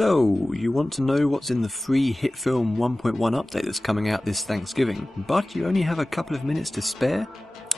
So, you want to know what's in the free HitFilm 1.1 update that's coming out this Thanksgiving, but you only have a couple of minutes to spare?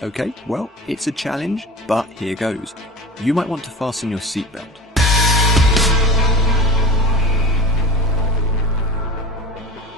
Okay, well, it's a challenge, but here goes. You might want to fasten your seatbelt.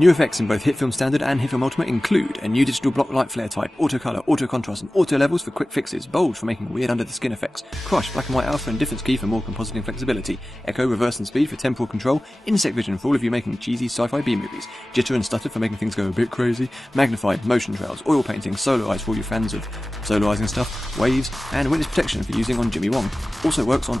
New effects in both HitFilm Standard and HitFilm Ultimate include a new digital block light flare type, auto color, auto contrast, and auto levels for quick fixes, bold for making weird under the skin effects, crush, black and white alpha and difference key for more compositing flexibility, echo, reverse and speed for temporal control, insect vision for all of you making cheesy sci-fi B movies, jitter and stutter for making things go a bit crazy, magnified motion trails, oil painting, eyes for all you fans of solarizing stuff, waves, and witness protection for using on Jimmy Wong. Also works on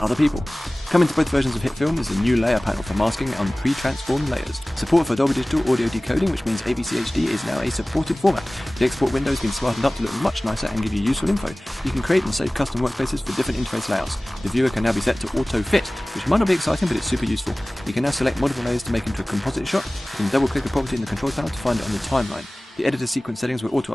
other people. Coming to both versions of HitFilm is a new layer panel for masking on pre-transformed layers, support for Dolby Digital audio decoding, which means AVCHD is now a supported format. The export window has been smartened up to look much nicer and give you useful info. You can create and save custom workspaces for different interface layouts. The viewer can now be set to auto fit, which might not be exciting, but it's super useful. You can now select multiple layers to make into a composite shot. You can double click a property in the control panel to find it on the timeline. The editor sequence settings will auto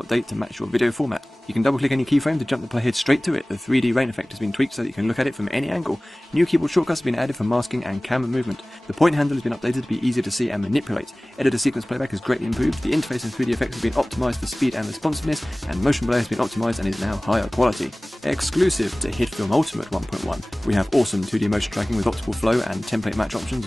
update to match your video format. You can double click any keyframe to jump the playhead straight to it. The 3D rain effect has been tweaked so that you can look at it from any angle. New keyboard shortcuts have been added for masking and camera movement. The point handle has been updated to be easier to see and manipulate. Editor sequence playback is greatly improved. The interface and 3D effects have been optimized for speed and responsiveness, and motion blur has been optimized and is now higher quality. Exclusive to HitFilm Ultimate 1.1, we have awesome 2D motion tracking with optical flow and template match options,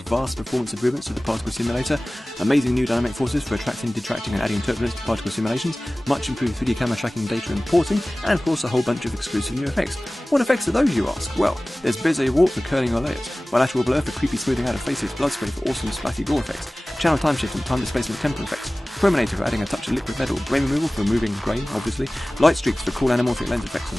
vast performance improvements to the particle simulator, amazing new dynamic forces for attracting, detracting, and adding turbulence to particle simulations, much improved 3D camera tracking data importing, and of course a whole bunch of exclusive new effects. What effects are those, you ask? Well, there's Bezier Warp for curling your layers, bilateral blur for creepy smoothing out of faces, blood spray for awesome splatty gore effects, channel time shift and time displacement temporal effects, Chrominator for adding a touch of liquid metal, grain removal for moving grain, obviously, light streaks for cool anamorphic lens effects, a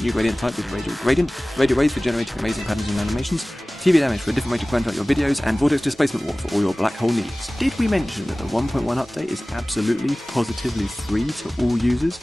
new gradient type with radial gradient, radio waves for generating amazing patterns and animations, TV damage for a different way to quantify your videos, and vortex displacement warp for all your black hole needs. Did we mention that the 1.1 update is absolutely, positively free to all users?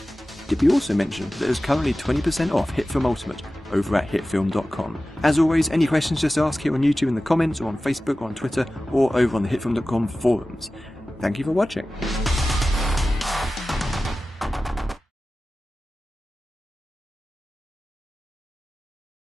Did we also mention that there's currently 20% off HitFilm Ultimate over at hitfilm.com? As always, any questions just ask here on YouTube in the comments or on Facebook or on Twitter or over on the hitfilm.com forums. Thank you for watching.